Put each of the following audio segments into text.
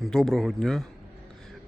Доброго дня.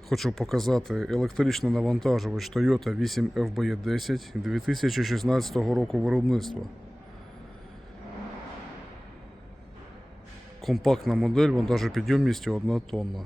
Хочу показати електричний навантажувач Toyota 8 FBE 10 2016 року виробництва. Компактна модель вантажопідйомністю 1 тонна.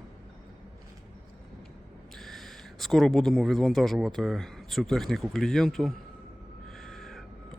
Скоро будемо відвантажувати цю техніку клієнту.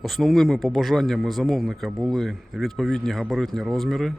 Основними побажаннями замовника були відповідні габаритні розміри.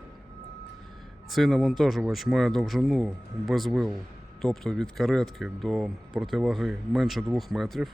Цей навантажувач має довжину без вил, тобто від каретки до противаги менше 2 метрів,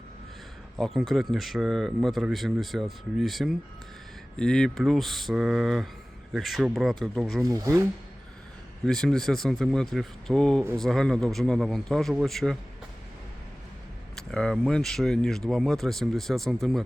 а конкретніше 1,88 м. І плюс, е, якщо брати довжину вил 80 см, то загальна довжина навантажувача е, менше, ніж 2 метри 70 см.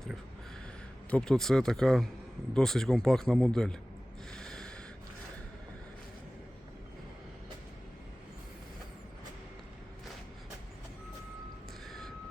Тобто це така досить компактна модель.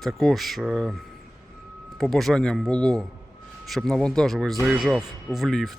Також е, побажанням було, щоб навантажувач заїжджав в ліфт.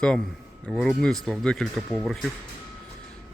Там виробництво в декілька поверхів,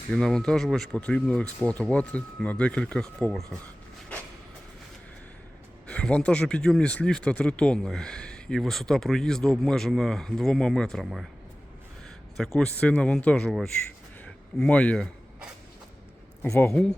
і навантажувач потрібно експлуатувати на декількох поверхах. Вантажопідйомність ліфта 3 тонни і висота проїзду обмежена 2 метрами. Так ось цей навантажувач має вагу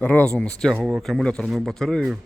разом з тяговою акумуляторною батареєю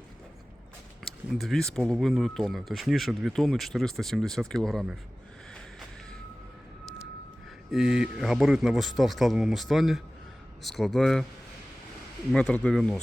2,5 тонни, точніше 2 тонни 470 кілограмів. І габаритна висота в складеному стані складає 1,90 м.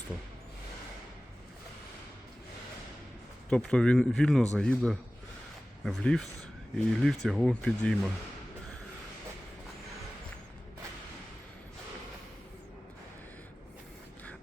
Тобто він вільно заїде в ліфт і ліфт його підійме.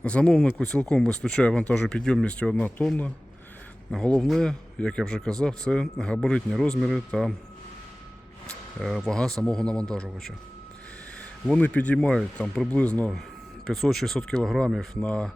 Замовнику цілком вистачає вантажопідйомністю 1 тонна. Головне, як я вже казав, це габаритні розміри та е, вага самого навантажувача. Вони підіймають там приблизно 500-600 кг на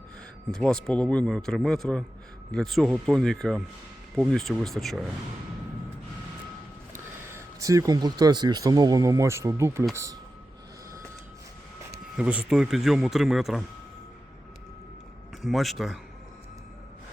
2,5-3 метра. Для цього тоніка повністю вистачає. В цій комплектації встановлено мачту дуплекс висотою підйому 3 метра. Мачта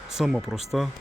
сама проста,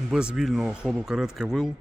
без вільного ходу каретки вил.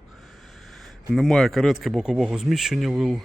Немає каретки бокового зміщення вил.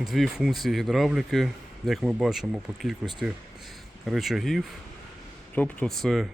Дві функції гідравліки, як ми бачимо по кількості речагів. Тобто це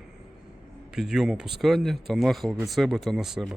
підйом опускання та нахил від себе та на себе.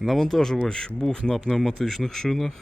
Навантажувач був на пневматичних шинах,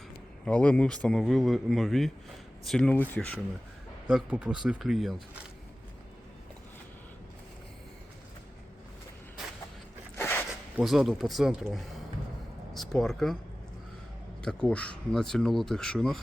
але ми встановили нові цільнолиті шини. Так попросив клієнт. Позаду по центру спарка, також на цільнолитих шинах.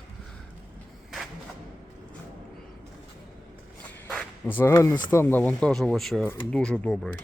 Загальний стан навантажувача дуже добрий.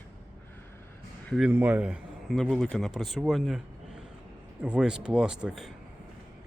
Він має невелике напрацювання, весь пластик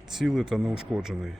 цілий та неушкоджений.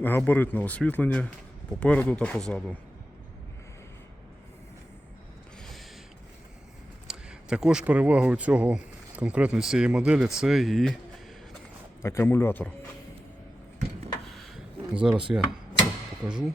Габаритне освітлення попереду та позаду. Також перевагою цього конкретно цієї моделі це її акумулятор. Зараз я покажу.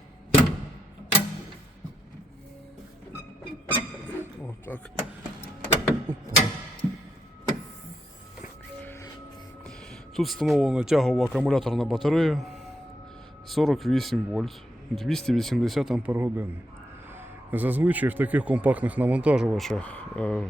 Отак. Тут встановлена тягова акумуляторна батарея 48 вольт 280 ампер годин. Зазвичай в таких компактних навантажувачах е,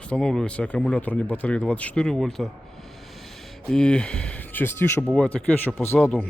встановлюються акумуляторні батареї 24 вольта. І частіше буває таке, що позаду,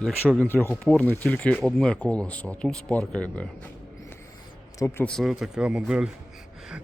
якщо він трьохопорний, тільки одне колесо, а тут спарка йде. Тобто це така модель,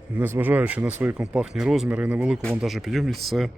незважаючи на свої компактні розміри і невелику вантажопідйомність, це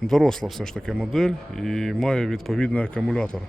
доросла все ж таки модель і має відповідний акумулятор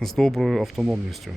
з доброю автономністю.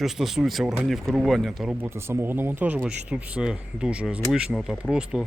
Що стосується органів керування та роботи самого навантажувача, тут все дуже звично та просто.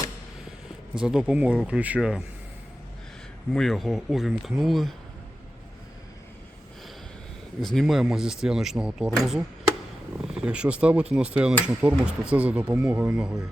За допомогою ключа ми його увімкнули. Знімаємо зі стояночного тормозу. Якщо ставити на стояночний тормоз, то це за допомогою ноги.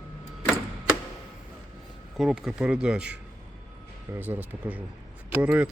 Коробка передач. Я зараз покажу. Вперед,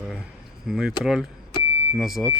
е, нейтраль назад.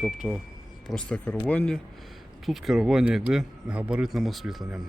Тобто просте керування. Тут керування йде габаритним освітленням.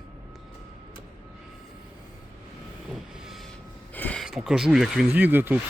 Покажу, як він їде тут.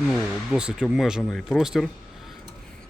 Ну, досить обмежений простір.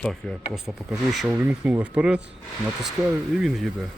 Так, я просто покажу, що увімкнули вперед, натискаю і він їде.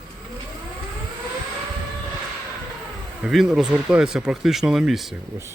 Він розгортається практично на місці. Ось.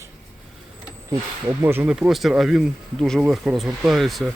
Тут обмежений простір, а він дуже легко розгортається.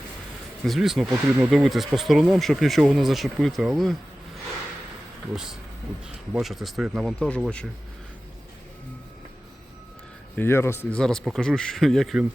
Звісно, потрібно дивитись по сторонам, щоб нічого не зачепити, але ось тут, бачите, стоять навантажувачі. І я раз, і зараз покажу, що, як він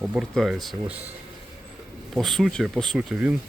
обертається. Ось. По суті, по суті, він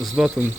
здатен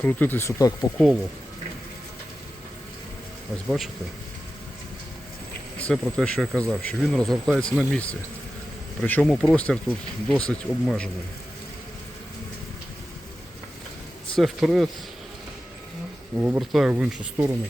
крутитись отак по колу. Ось бачите? Це про те, що я казав, що він розгортається на місці. Причому простір тут досить обмежений. Це вперед. Вивертаю в іншу сторону.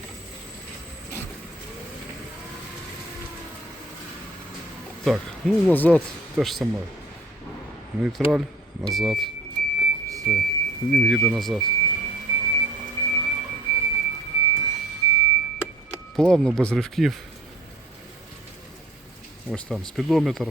Так, ну назад те ж саме. Нейтраль, назад. Все. Він їде назад. Плавно, без ривків. Ось там спідометр.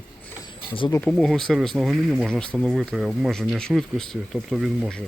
За допомогою сервісного меню можна встановити обмеження швидкості, тобто він може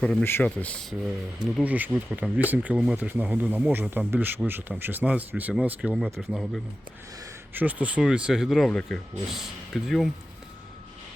переміщатись е, не дуже швидко, там 8 км на годину, а може там більш швидше, там 16-18 км на годину. Що стосується гідравліки, ось підйом,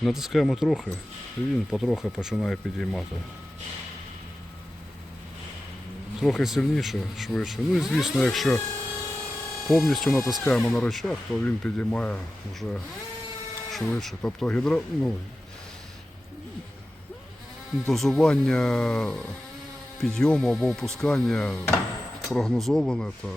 натискаємо трохи, і він потрохи починає підіймати. Трохи сильніше, швидше. Ну і звісно, якщо повністю натискаємо на рычаг, то він підіймає вже швидше. Тобто гідра... ну, дозування підйому або опускання прогнозоване та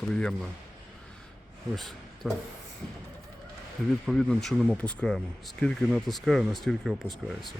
приємне. Ось так. Відповідним чином опускаємо. Скільки натискаю, настільки опускається.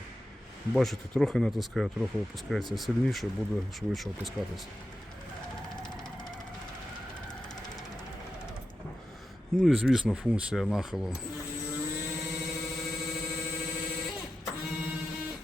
Бачите, трохи натискаю, трохи опускається. Сильніше буде швидше опускатися. Ну і звісно функція нахилу.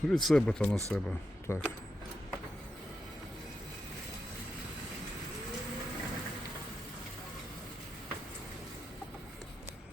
Від себе та на себе. Так.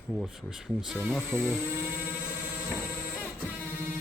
Ось ось функція нахилу.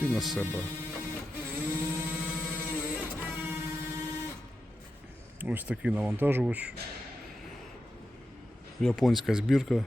І на себе. Ось такий навантажувач. Японська збірка.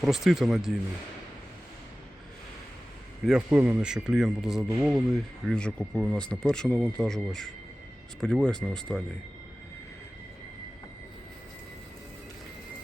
Простий та надійний. Я впевнений, що клієнт буде задоволений. Він же купує у нас не перший навантажувач. Сподіваюсь, не останній.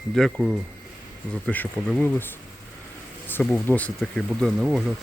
Дякую за те, що подивились. Це був досить такий буденний огляд.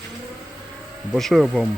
Бажаю вам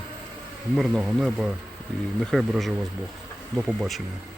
мирного неба і нехай береже вас Бог. До побачення.